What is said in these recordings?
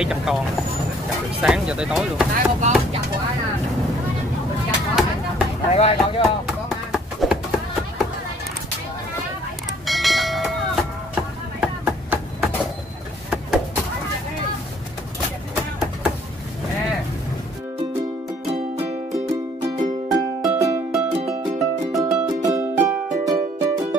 mấy trăm con chặt từ sáng cho tới tối luôn Đây con chặt của ai nè. Chặt của ai? Này coi còn chưa không?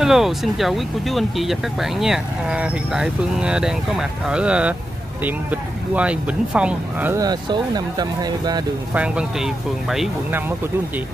Hello, xin chào quý cô chú anh chị và các bạn nha. À, Hiện tại Phương à, đang có mặt ở à, tiệm vịt quay Vĩnh Phong ở à, số 523 đường Phan Văn Trị, phường 7, quận 5 đó cô chú anh chị.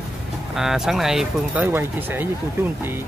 À, Sáng nay Phương tới quay chia sẻ với cô chú anh chị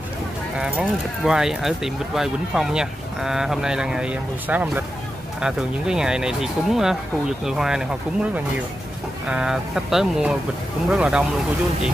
à, món vịt quay ở tiệm vịt quay Vĩnh Phong nha. À, Hôm nay là ngày 16 âm lịch. À, Thường những cái ngày này thì cúng khu vực người Hoa này họ cúng rất là nhiều. À, Khách tới mua vịt cũng rất là đông luôn cô chú anh chị.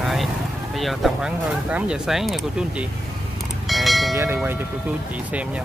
Đấy, Bây giờ tầm khoảng hơn 8 giờ sáng nha cô chú anh chị. Đây, con ghé đây quay cho cô chú anh chị xem nha.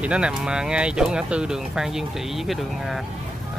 Thì nó nằm à, ngay chỗ ngã tư đường Phan Diên Trị với cái đường à,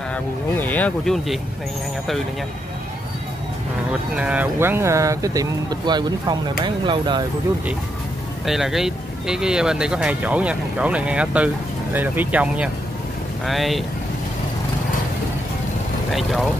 à, Bùi Hữu Nghĩa cô chú anh chị. Này ngã tư này nha. À, bịch à, quán à, cái tiệm bịch quay Vĩnh Phong này bán cũng lâu đời cô chú anh chị. Đây là cái cái cái bên đây có hai chỗ nha. Một chỗ này ngã tư đây là phía trong nha. Đây. Hai chỗ.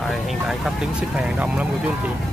Rồi hiện tại khách đứng xếp hàng đông lắm cô chú anh chị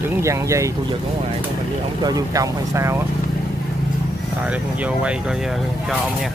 đứng văng dây khu vực ở ngoài thôi mình không cho vô trong hay sao á. Rồi để con vô quay coi ờ, cho ông nha.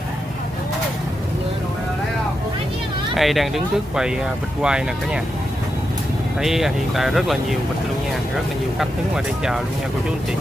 Đây đang đứng trước quầy ờ, vịt quay nè cả nhà. Thấy ờ, hiện tại rất là nhiều vịt luôn nha rất là nhiều khách đứng ngoài đây chờ luôn nha cô chú anh chị.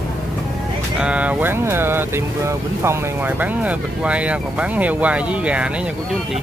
À, quán tiệm Vĩnh Phong này ngoài bán ờ, vịt quay ra còn bán heo quay với gà nữa nha cô chú anh chị.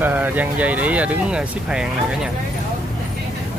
Ờ, à, dăng dây để ờ, đứng ờ, xếp hàng nè cả nhà.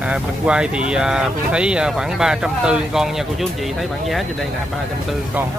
À, mình quay thì à, Phương thấy à, khoảng 340 con nha. Cô chú anh chị thấy bảng giá trên đây nè 340 con.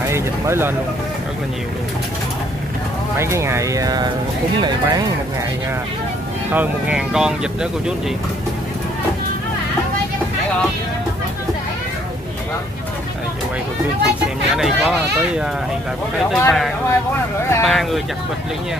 Đấy, dịch mới lên luôn rất là nhiều luôn. Mấy cái ngày à, cúng này bán một ngày à, hơn 1.000 con dịch đó cô chú anh chị. Đây chị quay cô chú anh chị xem nha. ở đây có tới à, hiện tại có thấy tới ba người Bốn ba người chặt vịt luôn nha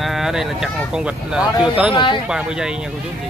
à, ở đây là chặt một con vịt là chưa tới một phút 30 giây nha cô chú anh chị.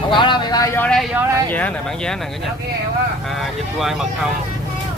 Không có đâu, mày vô đây, vô bán đây. giá này bán giá nè cả nhà. À, vịt quay mật ong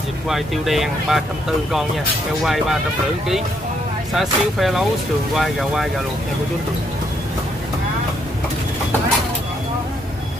vịt quay tiêu đen 340 con nha. Heo quay 350 kg xá xíu phe lấu sườn quay gà quay gà luộc nha cô chú anh chị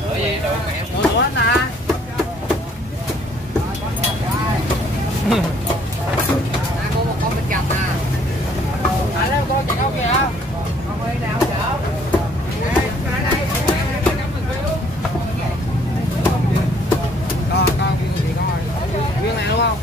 Rửa gì đồ mẹ mua luôn nè. Đang mua một con vịt gầm nè. Tại đó con chạy đâu kìa. Con ơi nào chở. Con, con, viên gì con ơi. Viên này đúng không?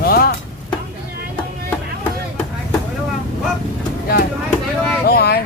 Nữa. Trời, đúng rồi.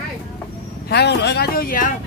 Hai con rưỡi có chứ gì không?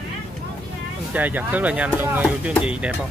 Con trai chặt rất là nhanh luôn. Cô chú anh chị đẹp không?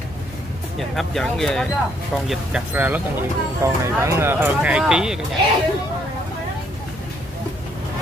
Nhìn hấp dẫn ghê. Con vịt chặt ra rất là nhiều. Con này khoảng ờ, hơn 2 kg cả nhà.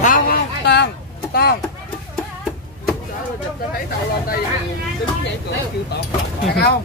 Không, toàn. Chặt không?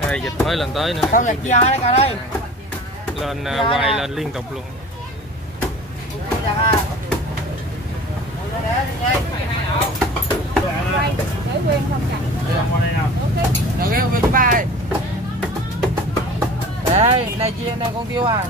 đây vịt mới lên tới nữa. Không chia hai đây coi đây. lên ờ, quay lên liên tục luôn À. Để đi Được cái về thứ ba đây. Đây, này chia này con tiêu à.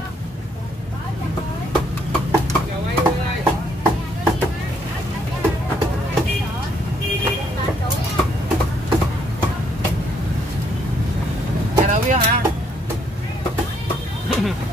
Nhà đầu viên hả?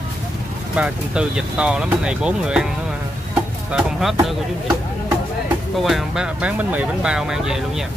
ba trăm tư vịt to lắm này bốn người ăn nữa mà sợ không hết nữa cô chú chị có quan bán, bán bánh mì bánh bao mang về luôn nha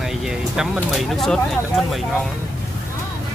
này về chấm bánh mì nước sốt này chấm bánh mì ngon lắm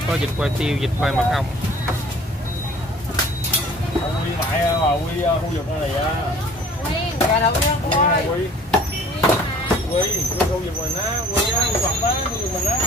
có dịch quay tiêu dịch quay mật ong Ông đi mại vào quy khu vực này á. Quy quy. Khu vực mình á, quy á, quy vật á, khu vực mình á.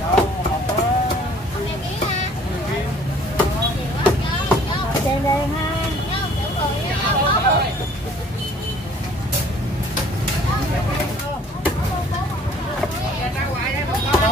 Đâu, học ha một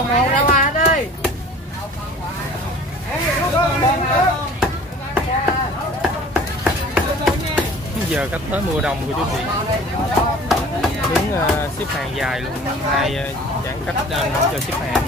một ra ngoài đi. giờ cách tới mùa đông của chú chị đứng uh, ờ, xếp hàng dài luôn. Hôm nay uh, giãn cách nên không cho xếp hàng.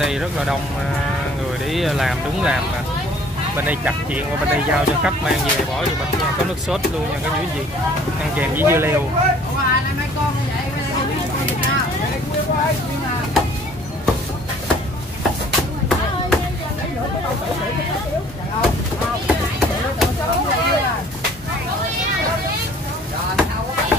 Đây rất là đông à, người để làm đứng làm mà. Bên đây chặt chuyện qua bên đây giao cho khách mang về bỏ vô bịch có nước sốt luôn nha, có những gì. Ăn kèm với dưa leo.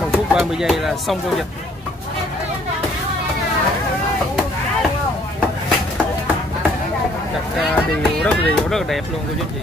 Một phút 30 giây là xong công dịch. Chặt rất là rất là đẹp luôn cô chú chị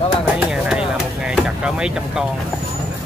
Các bạn thấy ngày này là một ngày chặt có mấy trăm con,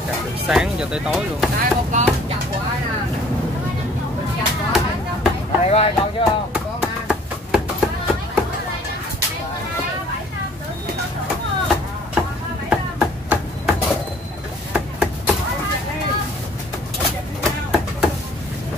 chặt từ sáng cho tới tối luôn Đây một con chặt của ai nè. Chặt của ai? Đây coi, còn chưa không? Con nè.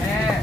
Nè.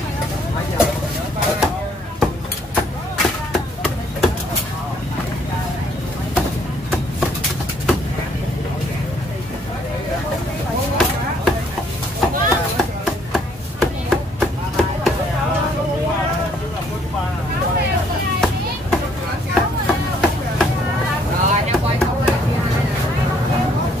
Rồi, em quay không lên kia hai nè.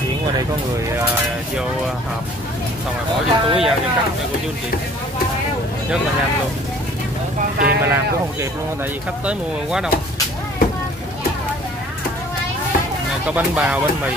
chuyển qua đây có người à, vô hộp xong rồi bỏ vô túi giao cho khách cho cô chú anh chị rất là nhanh luôn chị mà làm cũng không kịp luôn tại vì khách tới mua quá đông Này, có bánh bao bánh mì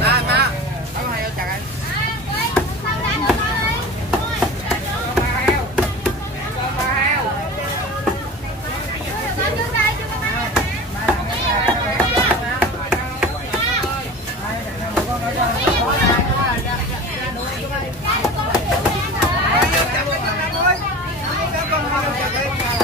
Má, má. Có con này vô chặt anh.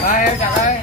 Đây, em chặt ơi.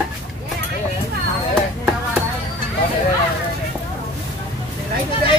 Lấy đi đi.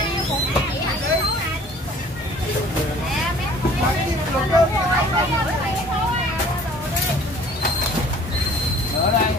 Nữa đây.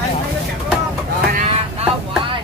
Rồi nè, đâu của ai?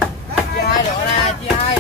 Chia hai độ nè, chia hai.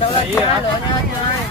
Cho lên Đấy chia à. hai độ nha, chia hai.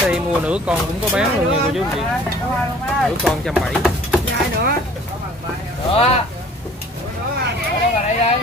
đây mua nửa con cũng có bán luôn nha cô chú anh chị. Nửa con trăm bảy. Hai nữa. Đó. Ở đâu vào đây đây?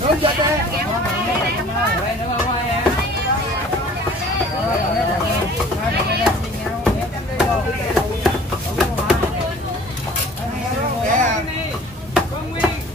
Đúng rồi đây. Đây nữa không ai em?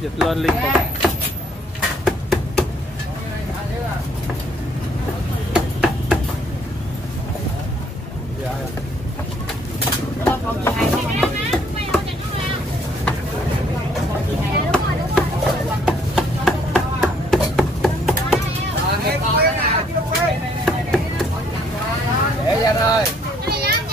dịch lên liên tục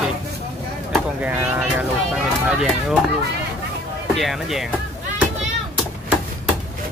chị cái con gà gà luộc ta nhìn nó vàng ôm luôn da nó vàng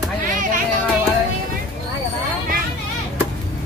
Hai người đàn em ơi, qua đây.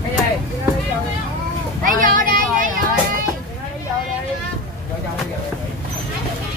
Cái gì? Lấy vô đây, lấy vô đây. Vô trong đi.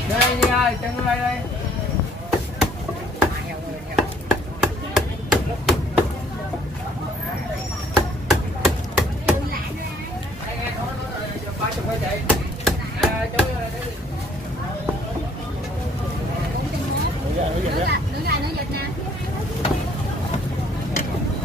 Đưa đây Nhi ơi, chân đây đây.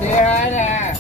Nữa nè.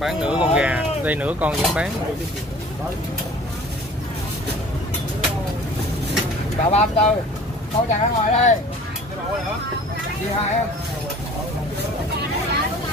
Bán nửa con gà đây nửa con vẫn bán Bà ba tư. Câu đây. Đi hai em.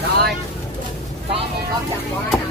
Rồi. Con một con chặt bỏ đây.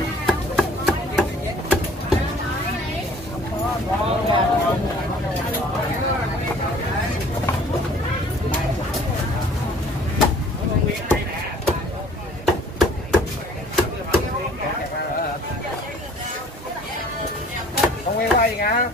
Không nghe quay gì hả?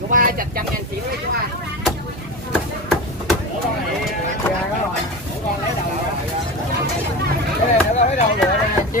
Chú ba chặt trăm ngàn xỉu đi chú ba. Cái này nó có cái đầu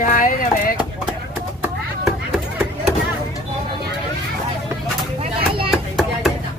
này, chia hai nha mẹ.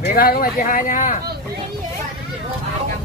Việt ơi, có mày chia hai nha.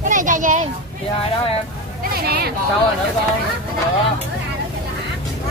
Cái này dài gì? Chia hai đó em. Cái này nè. Đâu rồi nữa con? Được.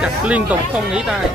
chặt liên tục không nghỉ tay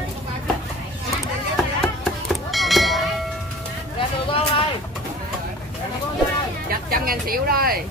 Chặt trăm ngàn xỉu đây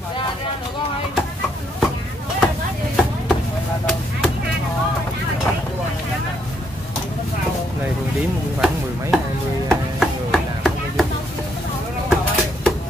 này thường điểm cũng khoảng mười mấy, hai mươi à, người làm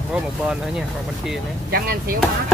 có một bên nữa nha, còn bên kia nữa. Chẳng anh xíu mà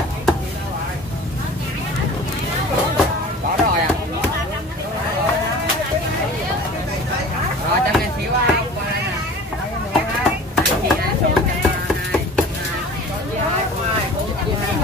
Có rồi à? Rồi trăm ngàn xỉu không? Qua đây nè. Chị hai số trăm hai. Chị hai, chị hai, chị hai.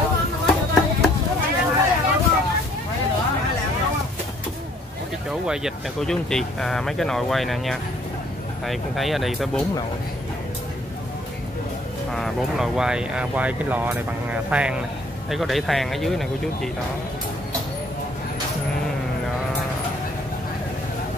cái chỗ quay dịch nè cô chú anh chị. À, mấy cái nồi quay nè nha. Đây cũng thấy ở đây tới bốn nồi. À, bốn nồi quay. À, quay cái lò này bằng à, than nè. Đây có để than ở dưới này cô chú anh chị đó. Đó.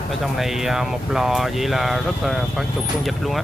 ở trong này à, một lò vậy là rất là khoảng chục con vịt luôn á.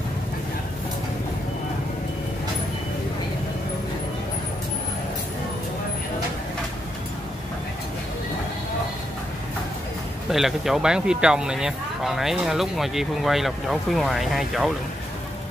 Đây là cái chỗ bán phía trong này nha. Còn nãy à, lúc ngoài kia phương quay là chỗ phía ngoài, hai chỗ luôn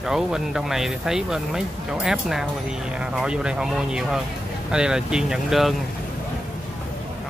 chỗ bên trong này thì thấy bên mấy chỗ app nào thì à, họ vô đây họ mua nhiều hơn. Ở đây là chuyên nhận đơn.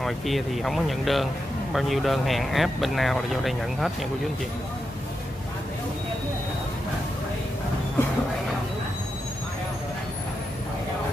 Ngoài kia thì không có nhận đơn. Bao nhiêu đơn hàng app bên nào là vô đây nhận hết nha cô chú anh chị.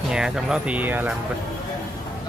Nhà trong đó thì à, làm vịt.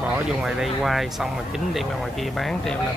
Bỏ vô ngoài đây quay xong rồi chính đem ra ngoài kia bán treo lên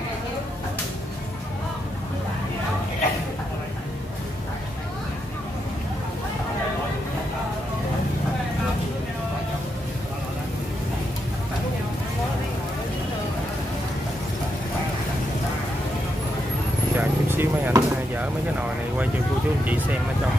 chờ chút xíu mấy anh à, dỡ mấy cái nồi này quay cho cô chú anh chị xem ở trong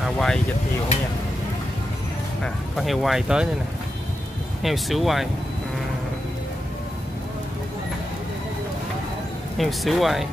à, quay dịch nhiều không nha à, có heo quay tới đây nè. Heo sữa quay. Ừ. Heo sữa quay.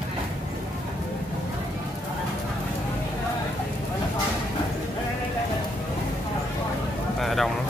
À đông lắm.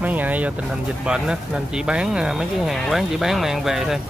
Mấy ngày nay do tình hình dịch bệnh á, nên chỉ bán à, mấy cái hàng quán chỉ bán mang về thôi.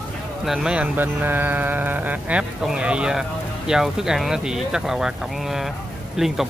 Nên mấy anh bên à, app công nghệ à, giao thức ăn thì chắc là hoạt động liên tục.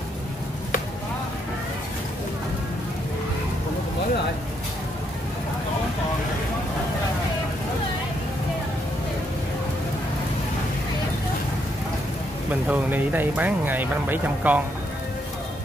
Bình thường thì ở đây bán ngày ba bảy trăm con.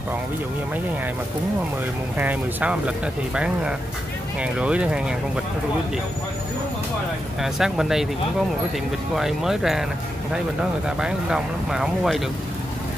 Còn ví dụ như mấy cái ngày mà cúng 10 mùng 2 16 âm lịch thì bán à, ngàn rưỡi đến hai ngàn con vịt của quý chú à, sát bên đây thì cũng có một cái tiệm vịt quay mới ra nè. Mình thấy bên đó người ta bán cũng đông lắm mà không có quay được.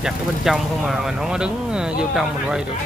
Chặt ở bên trong không mà mình không có đứng à, vô trong mình quay được.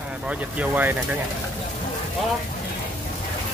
À, bỏ vịt vô quay nè cả nhà.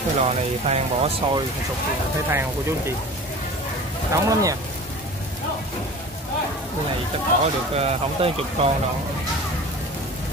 Cái lò này than bỏ sôi sụp thấy than của chú anh chị nóng lắm nha. Cái này chắc bỏ được ờ, không tới chục con đâu.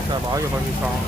Rồi bỏ vô bao nhiêu con.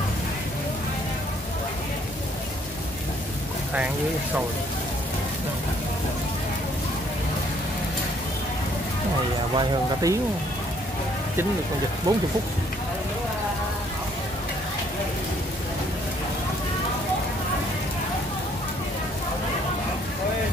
Tan dưới sồi. Cái này ờ, quay hơn cả tiếng. Chín được con vịt 40 phút.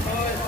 rồi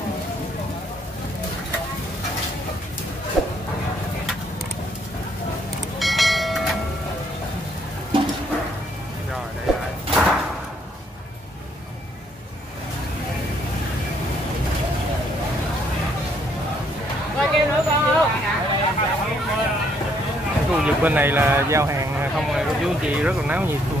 bên này là giao hàng không à, cô chú anh chị rất là náo nhiệt luôn.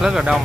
Rất là đông.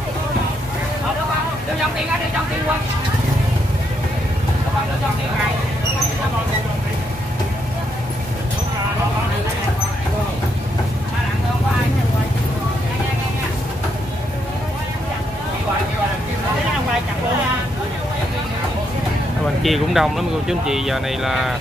Ở bên kia cũng đông lắm cô. Chú anh chị giờ này là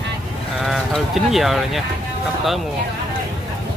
à, hơn 9 giờ rồi nha. Sắp tới mua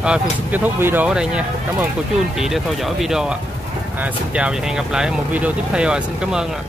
Ờ, rồi Phương xin kết thúc video ở đây nha. Cảm ơn cô chú anh chị đã theo dõi video ạ. À, xin chào và hẹn gặp lại ở một video tiếp theo ạ. Xin cảm ơn ạ.